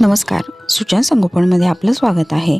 नमस्कार. सूचना संगोपनमध्ये आपलं स्वागत आहे.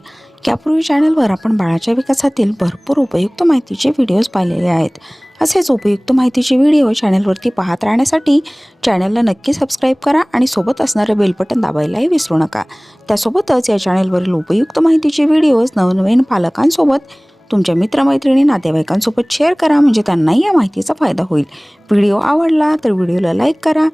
यापूर्वी चॅनलवर आपण बाळाच्या विकासातील भरपूर उपयुक्त माहितीचे व्हिडिओज पाहिलेले आहेत. असेच उपयुक्त माहितीचे व्हिडिओ चॅनलवरती पाहत राहण्यासाठी चॅनलला नक्की सबस्क्राईब करा आणि सोबत असणारं बेलबटन दाबायलाही विसरू नका. त्यासोबतच या चॅनलवरील उपयुक्त माहितीचे व्हिडिओज नवनवीन पालकांसोबत तुमच्या मित्रमैत्रिणी नातेवाईकांसोबत शेअर करा म्हणजे त्यांनाही या माहितीचा फायदा होईल. व्हिडिओ आवडला तर व्हिडिओला लाईक करा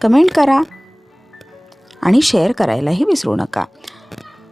कमेंट करा आणि शेअर करायलाही विसरू नका.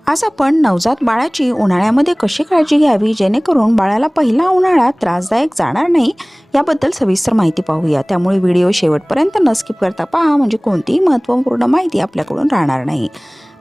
आज आपण नवजात बाळाची उन्हाळ्यामध्ये कशी काळजी घ्यावी? जेणेकरून बाळाला पहिला उन्हाळा त्रासदायक जाणार नाही याबद्दल सविस्तर माहिती पाहूया. त्यामुळे व्हिडिओ शेवटपर्यंत न स्किप करता पहा म्हणजे कोणतीही महत्त्वपूर्ण माहिती आपल्याकडून राहणार नाही.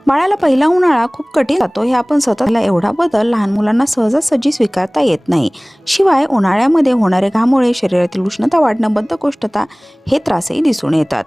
बाळाला पहिला उन्हाळा खूप कठीण जातो हे आपण सततला एवढा बदल लहान मुलांना सहजासहजी स्वीकारता येत नाही. शिवाय उन्हाळ्यामध्ये होणारे घामुळे शरीरातील उष्णता वाढणं बद्धकोष्ठता हे त्रासही दिसून येतात.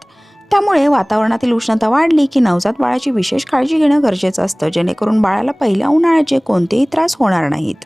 त्यामुळे वातावरणातील उष्णता वाढली की नवजात बाळाची विशेष काळजी घेणं गरजेचं असतं जेणेकरून बाळाला पहिल्या उन्हाळ्याचे कोणतेही त्रास होणार नाहीत.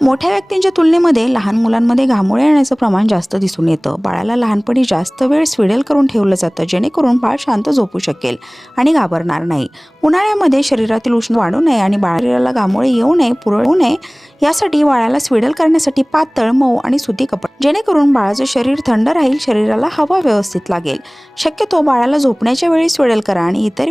मोठ्या व्यक्तींच्या तुलनेमध्ये लहान मुलांमध्ये घामोळे येण्याचं प्रमाण जास्त दिसून येतं. बाळाला लहानपणी जास्त वेळ स्विडेल करून ठेवलं जातं जेणेकरून बाळ शांत झोपू शकेल आणि घाबरणार नाही. उन्हाळ्यामध्ये शरीरातील उष्ण वाढू नये आणि बाळाला घामोळे येऊ नये पुरळ होऊ नये यासाठी बाळाला स्विडल करण्यासाठी पातळ मऊ आणि सुती कपडे. जेणेकरून बाळाचं शरीर थंड राहील शरीराला हवा व्यवस्थित लागेल. शक्यतो बाळाला झोपण्याच्या वेळी स्विडल करा आणि इतर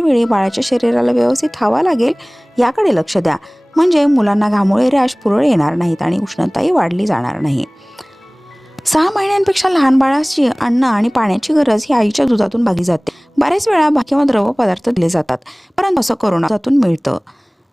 वेळी बाळाच्या शरीराला व्यवस्थित हवा लागेल याकडे लक्ष द्या. म्हणजे मुलांना घामोळे रॅश पुरळ येणार नाहीत आणि उष्णताही वाढली जाणार नाही. सहा महिन्यांपेक्षा लहान बाळाची अन्न आणि पाण्याची गरज ही आईच्या दुधातून भागी जाते. बऱ्याच वेळा भात किंवा द्रव पदार्थ दिले जातात परंतु असं करोनातून मिळतं.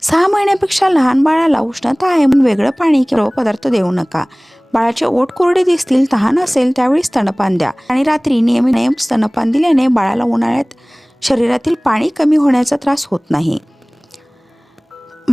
सहा महिन्यापेक्षा लहान बाळाला उष्णता आहे म्हणून वेगळं पाणी किंवा पदार्थ देऊ नका. बाळाचे ओठ कोरडे दिसतील तहान असेल त्यावेळी स्तनपान द्या. आणि रात्री नियमित नियम स्तनपान दिल्याने बाळाला उन्हाळ्यात शरीरातील पाणी कमी होण्याचा त्रास होत नाही.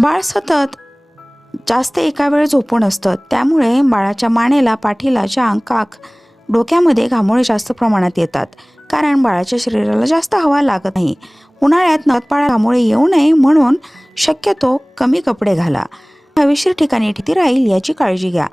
बाळ सतत जास्त एका वेळ झोपून असतं. त्यामुळे बाळाच्या मानेला पाठीला जांग काख डोक्यामध्ये घामोळे जास्त प्रमाणात येतात. कारण बाळाच्या शरीराला जास्त हवा लागत नाही. उन्हाळ्यात नतपाळा घामोळे येऊ नये म्हणून शक्यतो कमी कपडे घाला. हवेशीर ठिकाणी ठिती राहील याची काळजी घ्या.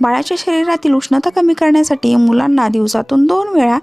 बाळाच्या शरीरातील उष्णता कमी करण्यासाठी मुलांना दिवसातून दोन वेळा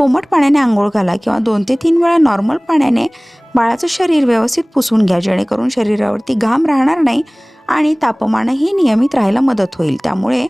कोमट पाण्याने आंघोळ घाला किंवा दोन ते तीन वेळा नॉर्मल पाण्याने बाळाचं शरीर व्यवस्थित पुसून घ्या जेणेकरून शरीरावरती घाम राहणार नाही आणि तापमानही नियमित राहायला मदत होईल. त्यामुळे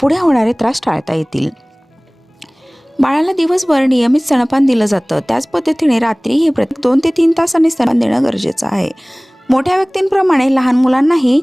पुढे होणारे त्रास टाळता येतील. बाळाला दिवसभर नियमित स्तनपान दिलं जातं. त्याच पद्धतीने रात्रीही प्रत्येक दोन ते तीन तासांनी स्तनपान देणं गरजेचं आहे. मोठ्या व्यक्तींप्रमाणे लहान मुलांनाही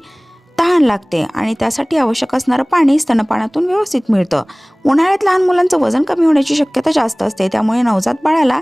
तहान लागते आणि त्यासाठी आवश्यक असणारं पाणी स्तनपानातून व्यवस्थित मिळतं. उन्हाळ्यात लहान मुलांचं वजन कमी होण्याची शक्यता जास्त असते त्यामुळे नवजात बाळाला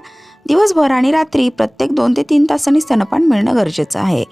दिवसभर आणि रात्री प्रत्येक दोन ते तीन तासांनी स्तनपान मिळणं गरजेचं आहे.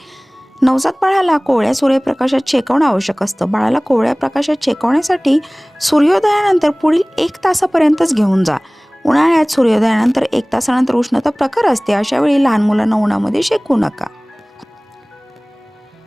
नवजात बाळाला कोवळ्या सूर्यप्रकाशात शेकवणं आवश्यक असतं. बाळाला कोवळ्या प्रकाशात शेकवण्यासाठी सूर्योदयानंतर पुढील एक तासापर्यंतच घेऊन जा. उन्हाळ्यात सूर्योदयानंतर एक तासानंतर उष्णता प्रखर असते अशावेळी लहान मुलांना उन्हामध्ये शेकू नका.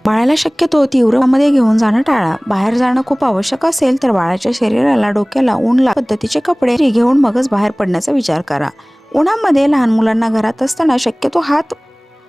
बाळाला शक्यतो तीव्रमध्ये घेऊन जाणं टाळा. बाहेर जाणं खूप आवश्यक असेल तर बाळाच्या शरीराला डोक्याला ऊन पद्धतीचे कपडे घेऊन मगच बाहेर पडण्याचा विचार करा. उन्हामध्ये लहान मुलांना घरात असताना शक्यतो हात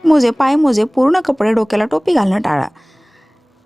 मोजे पाय मोजे पूर्ण कपडे डोक्याला टोपी घालणं टाळा.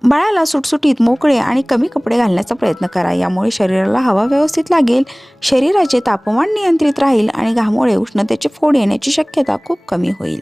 बाळाला सुटसुटीत मोकळे आणि कमी कपडे घालण्याचा प्रयत्न करा. यामुळे शरीराला हवा व्यवस्थित लागेल शरीराचे तापमान नियंत्रित राहील आणि घामुळे उष्णतेचे फोड येण्याची शक्यता खूप कमी होईल.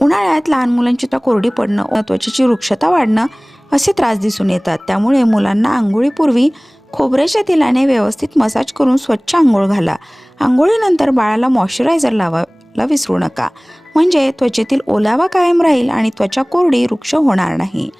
उन्हाळ्यात लहान मुलांची त्वचा कोरडी पडणं त्वचेची वृक्षता वाढणं असे त्रास दिसून येतात. त्यामुळे मुलांना आंघोळीपूर्वी खोबऱ्याच्या तेलाने व्यवस्थित मसाज करून स्वच्छ आंघोळ घाला. आंघोळीनंतर बाळाला मॉइश्चरायझर लावायला विसरू नका. म्हणजे त्वचेतील ओलावा कायम राहील आणि त्वचा कोरडी वृक्ष होणार नाही.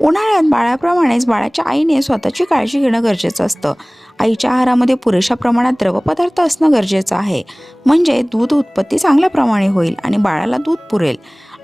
उन्हाळ्यात बाळाप्रमाणेच बाळाच्या आईने स्वतःची काळजी घेणं गरजेचं असतं. आईच्या आहारामध्ये पुरेशा प्रमाणात द्रवपदार्थ असणं गरजेचं आहे. म्हणजे दूध उत्पत्ती चांगल्या प्रमाणे होईल आणि बाळाला दूध पुरेल.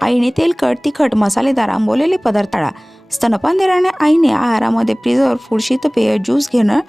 आईने तेलकट तिखट मसालेदार आंबवलेले पदार्थ टाळा. स्तनपान देणाऱ्या आईने आहारामध्ये प्रिझर्व फूड शीतपेय ज्यूस घेणं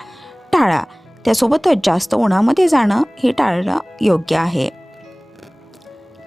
टाळा. त्यासोबतच जास्त उन्हामध्ये जाणं हे टाळणं योग्य आहे.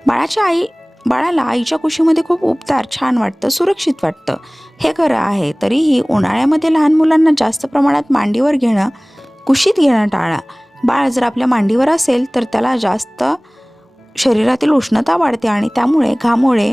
बाळाच्या आई बाळाला आईच्या कुशीमध्ये खूप उपदार छान वाटतं सुरक्षित वाटतं. हे खरं आहे तरीही उन्हाळ्यामध्ये लहान मुलांना जास्त प्रमाणात मांडीवर घेणं कुशीत घेणं टाळा. बाळ जर आपल्या मांडीवर असेल तर त्याला जास्त शरीरातील उष्णता वाढते आणि त्यामुळे घामुळे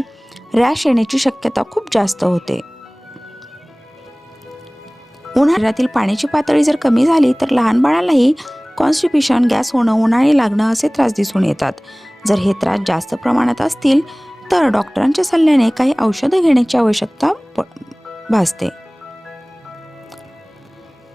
रॅश येण्याची शक्यता खूप जास्त होते. उन्हाळ्यातील पाण्याची पातळी जर कमी झाली तर लहान बाळालाही कॉन्स्टिपेशन गॅस होणं उन्हाळी लागणं असे त्रास दिसून येतात. जर हे त्रास जास्त प्रमाणात असतील तर डॉक्टरांच्या सल्ल्याने काही औषधं घेण्याची आवश्यकता प भासते.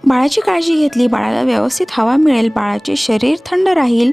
बाळाची काळजी घेतली बाळाला व्यवस्थित हवा मिळेल बाळाचे शरीर थंड राहील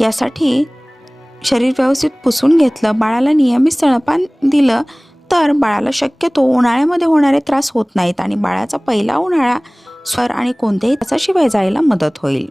यासाठी शरीर व्यवस्थित पुसून घेतलं बाळाला नियमित स्तनपान दिलं तर बाळाला शक्यतो उन्हाळ्यामध्ये होणारे त्रास होत नाहीत आणि बाळाचा पहिला उन्हाळा स्वर आणि कोणत्याही त्रासाशिवाय जायला मदत होईल.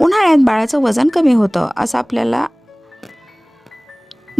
उन्हाळ्यात बाळाचं वजन कमी होतं असं आपल्याला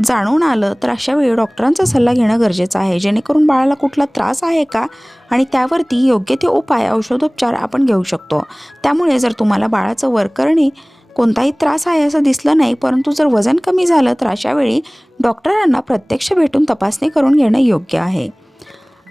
जाणून आलं तर अशा वेळी डॉक्टरांचा सल्ला घेणं गरजेचं आहे. जेणेकरून बाळाला कुठला त्रास आहे का? आणि त्यावरती योग्य ते उपाय औषधोपचार आपण घेऊ शकतो. त्यामुळे जर तुम्हाला बाळाचं वर्करणी कोणताही त्रास आहे असं दिसलं नाही परंतु जर वजन कमी झालं तर अशा वेळी डॉक्टरांना प्रत्यक्ष भेटून तपासणी करून घेणं योग्य आहे.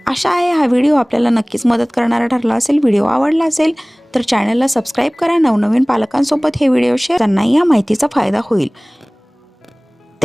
अशा आहे हा व्हिडिओ आपल्याला नक्कीच मदत करणारा ठरला असेल व्हिडिओ आवडला असेल तर चॅनलला सबस्क्राईब करा. नवनवीन पालकांसोबत हे व्हिडिओ शेअर त्यांनाही या माहितीचा फायदा होईल.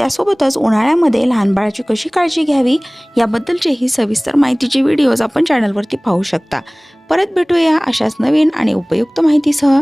त्यासोबतच उन्हाळ्यामध्ये लहान बाळाची कशी काळजी घ्यावी याबद्दलचेही सविस्तर माहितीचे व्हिडिओज आपण चॅनलवरती पाहू शकता. परत भेटूया अशाच नवीन आणि उपयुक्त माहितीसह.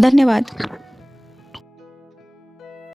धन्यवाद.